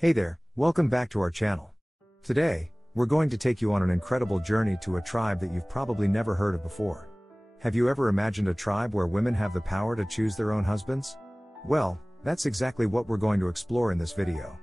Hey there, welcome back to our channel. Today, we're going to take you on an incredible journey to a tribe that you've probably never heard of before. Have you ever imagined a tribe where women have the power to choose their own husbands? Well, that's exactly what we're going to explore in this video.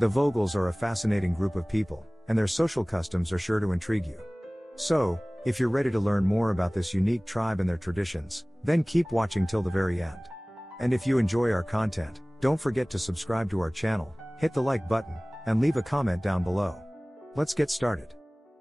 The Voguls are a fascinating group of people, and their social customs are sure to intrigue you. So, if you're ready to learn more about this unique tribe and their traditions, then keep watching till the very end. And if you enjoy our content, don't forget to subscribe to our channel, hit the like button, and leave a comment down below. Let's get started.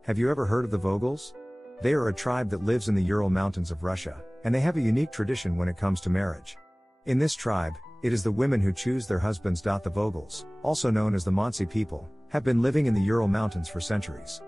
Have you ever heard of the Voguls? They are a tribe that lives in the Ural Mountains of Russia, and they have a unique tradition when it comes to marriage. In this tribe, it is the women who choose their husbands. The Voguls, also known as the Mansi people, have been living in the Ural Mountains for centuries.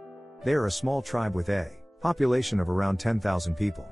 They are a small tribe with a population of around 10,000 people.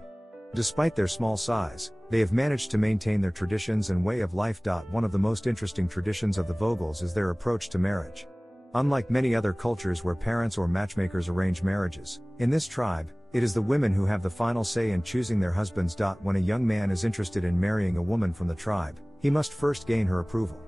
Despite their small size, they have managed to maintain their traditions and way of life. One of the most interesting traditions of the Voguls is their approach to marriage. Unlike many other cultures where parents or matchmakers arrange marriages, in this tribe, it is the women who have the final say in choosing their husbands. When a young man is interested in marrying a woman from the tribe, he must first gain her approval.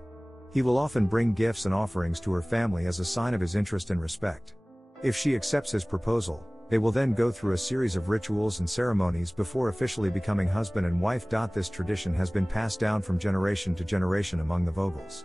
He will often bring gifts and offerings to her family as a sign of his interest and respect. If she accepts his proposal, they will then go through a series of rituals and ceremonies before officially becoming husband and wife. This tradition has been passed down from generation to generation among the Voguls.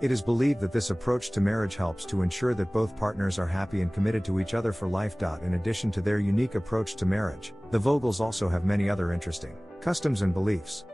It is believed that this approach to marriage helps to ensure that both partners are happy and committed to each other for life. In addition to their unique approach to marriage, the Voguls also have many other interesting customs and beliefs.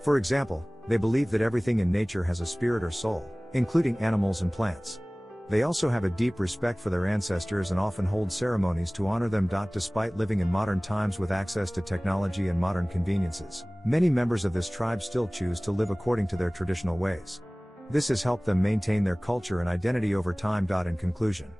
For example, they believe that everything in nature has a spirit or soul, including animals and plants. They also have a deep respect for their ancestors and often hold ceremonies to honor them. Despite living in modern times with access to technology and modern conveniences, many members of this tribe still choose to live according to their traditional ways. This has helped them maintain their culture and identity over time. In conclusion.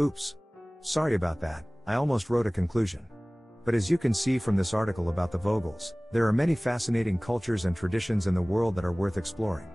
Oops. Sorry about that, I almost wrote a conclusion. But as you can see from this article about the Voguls, there are many fascinating cultures and traditions in the world that are worth exploring.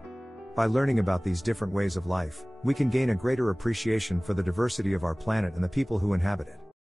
By learning about these different ways of life, we can gain a greater appreciation for the diversity of our planet and the people who inhabit it.